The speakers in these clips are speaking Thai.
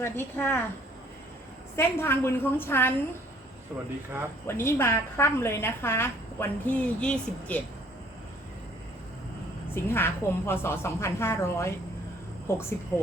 สวัสดีค่ะ เส้นทางบุญของฉัน สวัสดีครับ วันนี้มาค่ำเลยนะคะ วันที่ 27 สิงหาคม พศ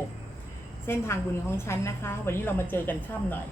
2566 เส้นทางบุญของฉันนะคะ วันนี้เรามาเจอกันค่ำหน่อย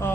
ก็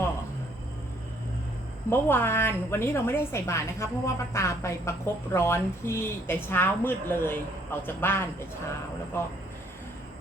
เมื่อวานวันนี้เราไม่ได้ใส่บาตรนะคะ เพราะว่าป้าตาไปประคบร้อนที่แต่เช้ามืดเลยออกจากบ้านแต่เช้าแล้วก็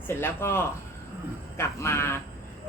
เสร็จแล้วก็กลับมา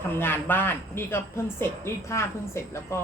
ทำงานบ้าน นี่ก็เพิ่งเสร็จรีดผ้าเพิ่งเสร็จแล้วก็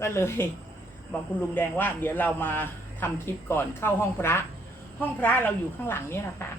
ก็เลย บอกคุณลุงแดงว่า เดี๋ยวเรามาทำคลิปก่อนเข้าห้องพระ ห้องพระเราอยู่ข้างหลังเนี่ยนะคะ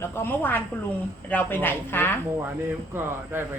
แล้วก็เมื่อวานคุณลุงเราไปไหนคะ เมื่อวานนี้ก็ได้ไป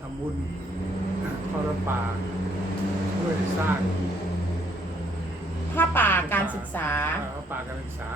ทำบุญเข้าวัดป่าช่วยสร้างผ้าป่าการศึกษาเอ่อวัดป่าการศึกษา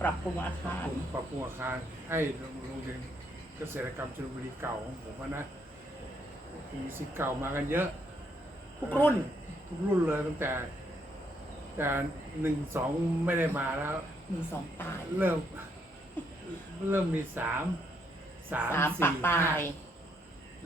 ปรับปรุงอาคาร ปรับปรุงอาคารให้โรงเรียนเกษตรกรรมชลบุรีเก่าของผมอะนะ มีสิทธิ์เก่ามากันเยอะ ทุกรุ่น ทุกรุ่นเลยตั้งแต่ แต่หนึ่งสองไม่ได้มาแล้วมีสองตายเริ่ม เริ่มมีสามสามสามปะสี่ปลาห้าย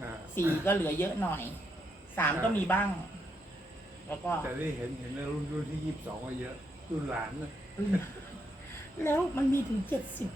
อ่าสี่ก็เหลือเยอะหน่อยสามก็มีบ้าง แล้วก็ แต่ที่เห็นเห็นในรุ่นรุ่นที่ยี่สิบสองก็เยอะ รุ่นหลานนะแล้วมันมีถึงเจ็ดสิบ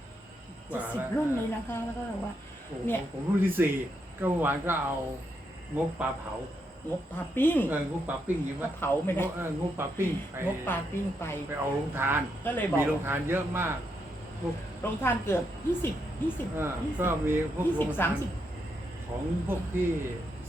กเจ็ดว่าสิบแล้วรุ่นเลยนะคะ แล้วก็แบบว่า ผมเนี่ย ผมรุ่นที่สี่ก็เมื่อวานก็เอา งบปลาเผา งบปลาปิ้งเอองบปลาปิ้งอยังก็ว่าเผาไม่ได้เอองบปลาปิ้งไปงบปลาปิ้งไป ไปเอาลงทาน ก็เลยบอกมีลงทานเยอะมากพวกลงทานเกือบยี่สิบยี่สิบเออยี่สิก็บมีพวกยี่ลสิบงสาทามนสิบของพวกที่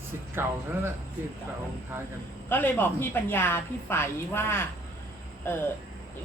สิทธิ์เก่าเท่านั้นแหละที่ไปเอาลงทานกันก็เลยบอกพี่ปัญญาพี่ไฝว่า เออ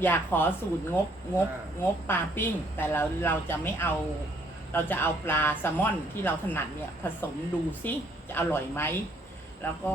อยากขอสูตรงบงบอ่างงบปลาปิ้ง แต่เราเราจะไม่เอา เราจะเอาปลาแซลมอนที่เราถนัดเนี่ย ผสมดูซิ จะอร่อยไหม แล้วก็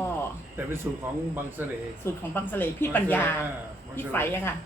แต่เป็นสูตรของบางเสลสูตรของบังสะเลพี่ปัญญาเออบังพี่เสไฝอะค่ะ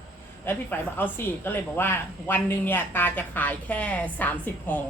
แล้วพี่ไฝบอกเอาสิก็เลยบอกว่า วันหนึ่งเนี่ย ตาจะขายแค่สามสิบห่อ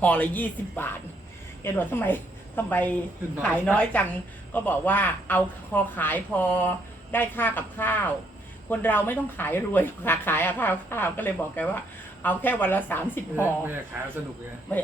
ห่อละยี่สิบบาทแกบอกทำไมทำไมขายน้อยจังก็บอกว่าเอาพอขายพอได้ค่ากับข้าว คนเราไม่ต้องขายรวยขาขายเอาข้าวข้าวก็เลยบอกแกว่า เอาแค่วันละสามสิบไม่ห่อได้ไม่ได้ขายสนุกไง ไม่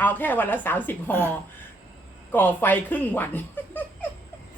เอาแค่วันละสามสิบห่อ ก่อไฟครึ่งวัน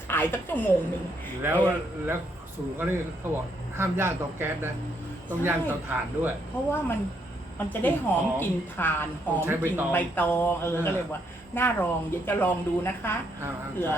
ขายสักชั่วโมงหนึ่ง แล้วแล้วสูตรเขาเนี่ยเขาบอกห้ามย่างเตาแก๊สนะ ต้องย่างเตาถ่านด้วย เพราะว่ามันมันจะได้หอมหอมกลิ่นถ่านหอมใช้ใบกลิ่นตองใบตองเออเออก็เลยว่าน่าลองเดี๋ยวจะลองดูนะคะห้ามห้ามเผื่อ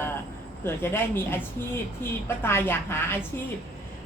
เผื่อจะได้มีอาชีพที่ป้าตายอยากหาอาชีพ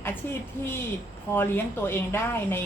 อาชีพที่พอเลี้ยงตัวเองได้ใน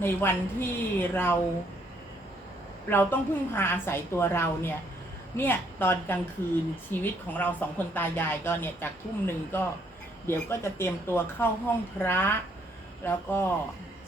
ในวันที่เรา เราต้องพึ่งพาอาศัยตัวเราเนี่ย เนี่ยตอนกลางคืนชีวิตของเราสองคนตายายก็เนี่ยจากทุ่มหนึ่งก็เดี๋ยวก็จะเตรียมตัวเข้าห้องพระ แล้วก็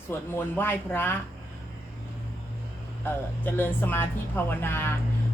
สวดมนต์ไหว้พระ เอ่อเจริญสมาธิภาวนา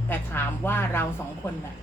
แต่ถามว่าเราสองคนน่ะ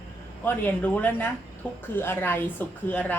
ก็เรียนรู้แล้วนะ ทุกคืออะไรสุขคืออะไร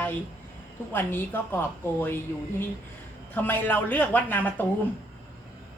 ทุกวันนี้ก็กอบโกยอยู่ที่นี่ทำไมเราเลือกวัดนามาตูม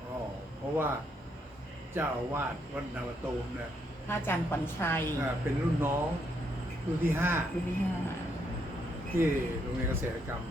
อ๋อเพราะว่าเจ้าอาวาสวัดนาวตูมเนี่ย ระอาจารย์ขวัญชัยอ่าเป็นรุ่นน้องรุ่นที่ห้ารุ่นที่ห้าที่โรงเรียนเกษตรกรรม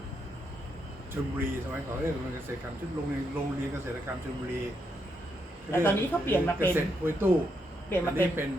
ชลบุรีสมัยก่อนเรียกโรงเรียนเกษตรกรรมชุดโรงเรียนโรงเรียนเกษตรกรรมชลบุรีแต่ตอนนี้เขาเปลี่ยนมาเป็นเกษตรห้วยตู้เปลี่ยนมาเป็นอัเป็น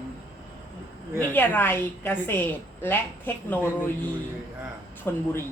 วิทยาลัยเกษตรและเทคโนโลยีอ่าชนบุรี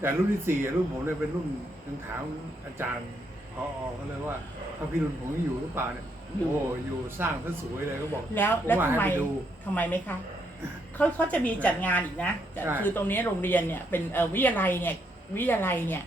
แต่รุ่นที่สี่รุ่นผมเนี่ยเป็นรุ่นยังถามอาจารย์พอเขาเลยว่าถ้าพี่รุ่นผมยังอยู่หรือเปล่าเนี่ย อยู่โอ้อยู่สร้างซะสวยเลยเขาบอกแล้วผมแล้วว่าทำไมให้ไปดู ทำไมไหมคะเขาเขาจะมีจัดงานอีกนะแต่ใช่ คือตรงนี้โรงเรียนเนี่ยเป็นเอ่อวิทยาลัยเนี่ยวิทยาลัยเนี่ย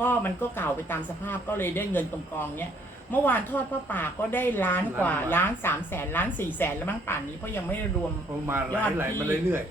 ก็มันก็เก่าไปตามสภาพก็เลยได้เงินตรงกองเนี่ยเมื่อวานทอดพระป่าก็ได้ล้านกว่าล้านสามแสนล้านสี่แสนแล้วมั้งป่านนี้เพราะยังไม่ได้รวม ผมมาไหลยอดไหลที่ มาเรื่อย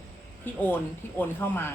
ที่โอนที่โอนเข้ามา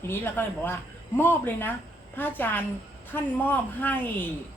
ทีนี้เราก็เลยบอกว่า มอบเลยนะ พระอาจารย์ท่านมอบให้ๆ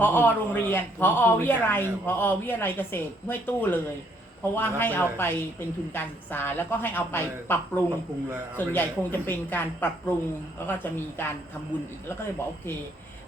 พอโรงเรียนพอวิทยาลัยพอวิทยาลัยเกษตรห้วยตู้เลย เพราะว่าให้เอาไปเป็นทุนการศึกษา แล้วก็ให้เอาไปปรับปรุงปรับปรุงเลยเอาไปส่วนใหญ่เลยคงจะเป็นการปรับปรุง แล้วก็จะมีการทำบุญอีก แล้วก็เลยบอกโอเค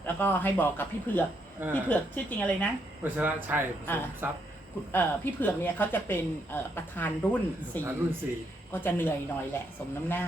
แล้วก็ให้บอกกับพี่เผือกพี่เผือกชื่อจริงอะไรนะวัชระชัยผสมอ่าทรัพย์คุณเอ่อพี่เผือกเนี่ยเขาจะเป็นเอ่อประธานรุ่นสี่ฐานรุ่นสี่ก็จะเหนื่อยหน่อยแหละ สมน้ำหน้า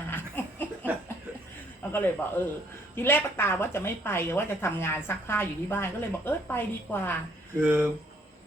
แล้วก็เลยบอกเออ ทีแรกปาตาว่าจะไม่ไปว่าจะทำงานซักผ้าอยู่ที่บ้านก็เลยบอกเออไปดีกว่า คือ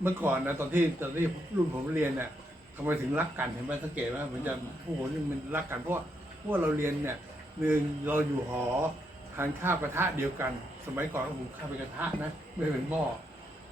เมื่อก่อนนะตอนที่ตอนที่รุ่นผมเรียนเนี่ยทำไมถึงรักกันเห็นไหมสังเกตว่าเหมือนจะผู้คนนี่มันรักกันเพราะว่าเพราะว่าเราเรียนเนี่ยหนึ่งเราอยู่หอทานข้าวกระทะเดียวกัน สมัยก่อนผมข้าวเป็นกระทะนะไม่เป็นหม้อ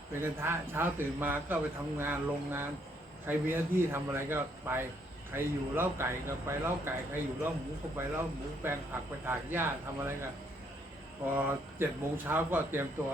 เป็นกระทะเช้าตื่นมาก็ไปทำงานโรงงาน ใครมีหน้าที่ทำอะไรก็ไป ใครอยู่เล้าไก่ก็ไปเล้าไก่ใครอยู่เล้าหมูก็ไปเล้าหมูแปลงผักไปถากหญ้าทำอะไรกัน พอเจ็ดโมงเช้าก็เตรียมตัว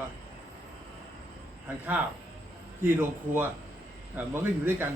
ทานข้าวที่โรงครัวเอ่อมันก็อยู่ด้วยกัน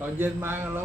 ตอนเย็นมาเรา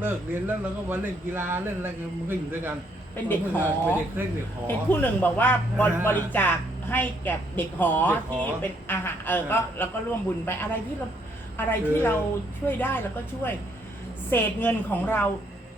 เลิกเรียนแล้วเราก็มาเล่นกีฬาเล่นอะไรกันมันก็อยู่ด้วยกัน เป็นเด็กหอเป็นเด็กเล่นเด็กหอเห็นผู้หนึ่งบอกว่าบริอ่าบริจาคให้แก่เด็กหอเด็กหอที่เป็นอาหารเออก็อ่าเราก็ร่วมบุญไปอะไรที่เราอะไรคือที่เราช่วยได้เราก็ช่วย เศษเงินของเรา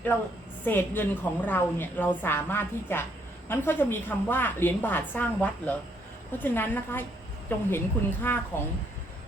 เราเศษเงินของเราเนี่ยเราสามารถที่จะ งั้นเขาจะมีคำว่าเหรียญบาทสร้างวัดเหรอ เพราะฉะนั้นนะคะจงเห็นคุณค่าของ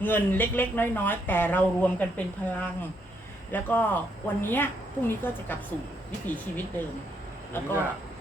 เงินเล็กๆ น้อยๆ แต่เรารวมกันเป็นพลัง แล้วก็วันเนี้ยพรุ่งนี้ก็จะกลับสู่วิถีชีวิตเดิม แล้วก็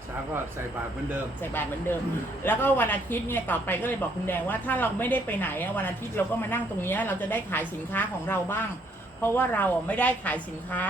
เช้าก็ใส่บาตรเหมือนเดิม ใส่บาตรเหมือนเดิม แล้วก็วันอาทิตย์เนี่ยต่อไปก็เลยบอกคุณแดงว่าถ้าเราไม่ได้ไปไหนอะวันอาทิตย์เราก็มานั่งตรงเนี้ยเราจะได้ขายสินค้าของเราบ้าง เพราะว่าเราอะไม่ได้ขายสินค้า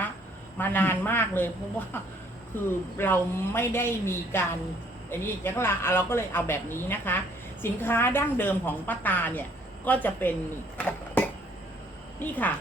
มานานมากเลยเพราะว่าคือเราไม่ได้มีการ อันนี้ยักษ์ละเราก็เลยเอาแบบนี้นะคะ สินค้าดั้งเดิมของป้าตาเนี่ย ก็จะเป็น นี่ค่ะ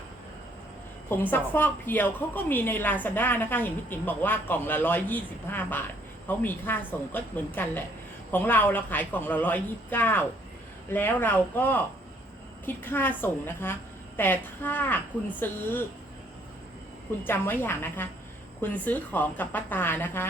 ผงซักฟอกเพียวเขาก็มีในลาซาด้านะคะ เห็นพี่ติ๋มบอกว่ากล่องละร้อยยี่สิบห้าบาท เขามีค่าส่งก็เหมือนกันแหละ ของเราเราขายกล่องละร้อยยี่สิบเก้าแล้วเราก็คิดค่าส่งนะคะ แต่ถ้าคุณซื้อ คุณจำไว้อย่างนะคะ คุณซื้อของกับป้าตานะคะ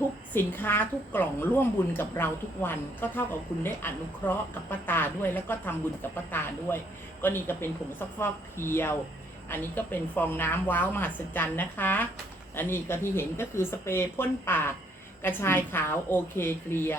ทุกสินค้าทุกกล่องร่วมบุญกับเราทุกวัน ก็เท่ากับคุณได้อนุเคราะห์กับป้าตาด้วย แล้วก็ทำบุญกับป้าตาด้วย ก็นี่ก็เป็นผงซักฟอกเพียว อันนี้ก็เป็นฟองน้ำว้าวมหัศจรรย์นะคะ อันนี้ก็ที่เห็นก็คือสเปรย์พ่นปาก กระชายขาวโอเคเคลีย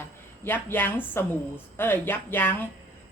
ยับยั้งสมูเอ้ยยับยั้ง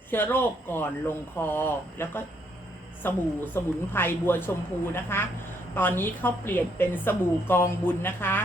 เชื้อโรคก่อนลงคอ แล้วก็สบู่สมุนไพรบัวชมพูนะคะ ตอนนี้เขาเปลี่ยนเป็นสบู่กองบุญนะคะ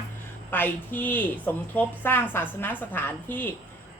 ไปที่สมทบสร้างศาสนสถานที่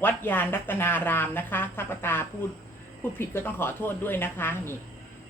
วัดยานรัตนารามนะคะถ้าปตาพูดพูดผิดก็ต้องขอโทษด้วยนะคะนี่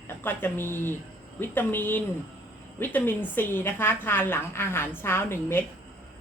แล้วก็จะมีวิตามิน วิตามินซีนะคะ ทานหลังอาหารเช้า1เม็ด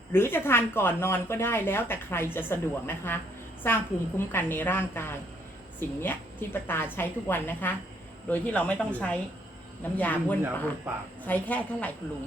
หรือจะทานก่อนนอนก็ได้แล้วแต่ใครจะสะดวกนะคะ สร้างภูมิคุ้มกันในร่างกาย สิ่งเนี้ยที่ปตาใช้ทุกวันนะคะ โดยที่เราไม่ต้องใช้น้ำยาบ้วนน้ำยปาบ้วกนปากใช้แค่เท่าไหร่คุณลุง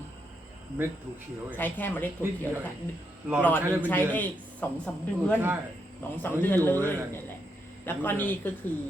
เม็ดถูกเขียวเอง ใช้แค่เมล็ดถั่วเขียวนะคะหลอดหลอดหใช้นึ่ได้งเป็นใช้เดือนได้สองสามเดือนใช่ สองสามเดือนเลยเอาอยู่เลยเนี่ยแหละ แล้วก็นี่ก็คือ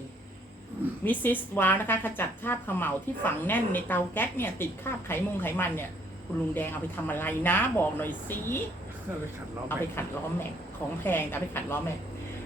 มิสซิสวาวนะคะ ขจัดคราบเขม่าที่ฝังแน่นในเตาแก๊สเนี่ย ติดคราบไขมงไขมันเนี่ย คุณลุงแดงเอาไปทำอะไรนะ บอกหน่อยสิ เอาไปขัดล้อเอาไปแม็กขัดล้อแม็กของแพงแต่เอาไปขัดล้อแม็ก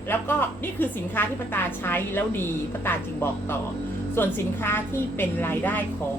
แล้วก็นี่คือสินค้าที่ป้าตาใช้แล้วดีป้าตาจึงบอกต่อ ส่วนสินค้าที่เป็นรายได้ของ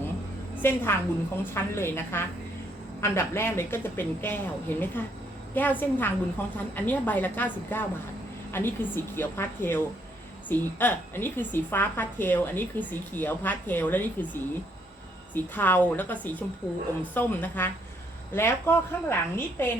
เส้นทางบุญของฉันเลยนะคะ อันดับแรกเลยก็จะเป็นแก้วเห็นไหมคะแก้วเส้นทางบุญของฉัน อันเนี้ยใบละ 99 บาท อันนี้คือสีเขียวพาสเทล สีเอออันนี้คือสีฟ้าพาสเทล อันนี้คือสีเขียวพาสเทล และนี่คือสีสีเทาแล้วก็สีชมพูอมส้มนะคะ แล้วก็ข้างหลังนี่เป็น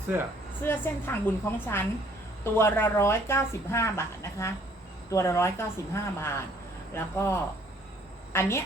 เสื้อเสื้อเส้นทางบุญของฉัน ตัวละร้อยเก้าสิบห้าบาทนะคะ ตัวละร้อยเก้าสิบห้าบาท แล้วก็อันเนี้ย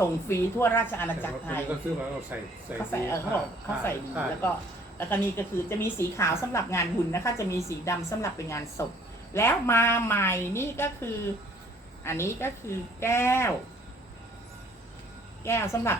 ส่งฟรีทั่วราชอาณาจักรไทย ก็ซื้อมาเราใส่ใส่เขาใส่เออเขาบอกเขาใส่ดีใช่แล้วก็แล้วก็นี่ก็คือจะมีสีขาวสำหรับงานบุญนะคะ จะมีสีดำสำหรับเป็นงานศพ แล้วมาใหม่นี่ก็คือ อันนี้ก็คือแก้ว แก้วสำหรับ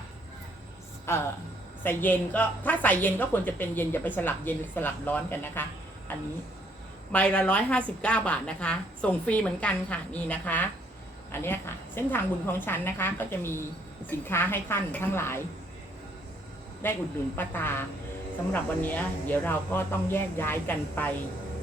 เอ่อใส่เย็นก็ถ้าใส่เย็นก็ควรจะเป็นเย็นอย่าไปสลับเย็นสลับร้อนกันนะคะ อันนี้ใบละร้อยห้าสิบเก้าบาทนะคะ ส่งฟรีเหมือนกันค่ะนี่นะคะ อันเนี้ยค่ะ เส้นทางบุญของฉันนะคะ ก็จะมี สินค้าให้ท่านทั้งหลาย ได้อุดหนุนป้าตาสำหรับวันนี้ เดี๋ยวเราก็ต้องแยกย้ายกันไป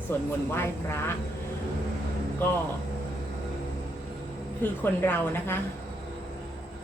ส่วนมนต์ไหว้พระ ก็ คือคนเรานะคะ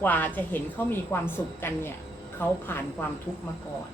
กว่าจะเห็นเขามีความสุขกันเนี่ยเขาผ่านความทุกข์มาก่อน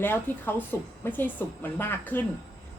แล้วที่เขาสุขไม่ใช่สุขมันมากขึ้น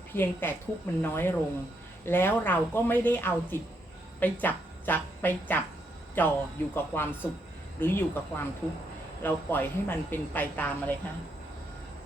เพียงแต่ทุกข์มันน้อยลง แล้วเราก็ไม่ได้เอาจิตไปจับจับไปจับจ่ออยู่กับความสุข หรืออยู่กับความทุกข์เราปล่อยให้มันเป็นไปตามอะไรคะ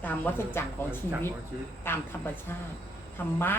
ตามวัฏจักรของชีวิตของชีวิตตามธรรมชาติ ธรรมะ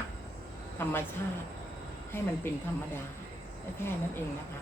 ธรรมชาติ ให้มันเป็นธรรมดาและแค่นั้นเองนะคะ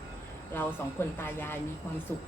เราสองคนตายายมีความสุข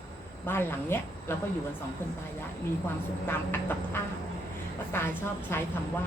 บ้านหลังเนี้ย เราก็อยู่กันสองคนตายายมีความสุขตามตับผ้าป้าตายชอบใช้คำว่า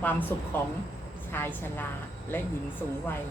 ความสุขของชายชราและหญิงสูงวัย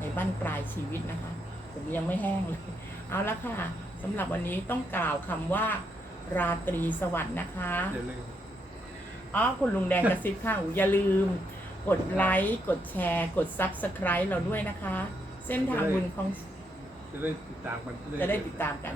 ในบ้านปลายชีวิตนะคะผมยังไม่แห้งเลย เอาละค่ะสำหรับวันนี้ต้องกล่าวคำว่า ราตรีสวัสดิ์นะคะ อย่าลืม อ๋อคุณลุงแดงกระซิบข้างหูอย่าลืม กดไลค์กดแชร์ กด Subscribe เราด้วยนะคะ เส้นทางบุญของ จะได้ติดตามกันเรื่อยๆจะได้ติดตามกัน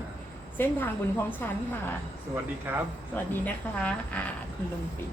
เส้นทางบุญของฉันค่ะ สวัสดีครับ สวัสดีนะคะ อ่าคุณลุงปิด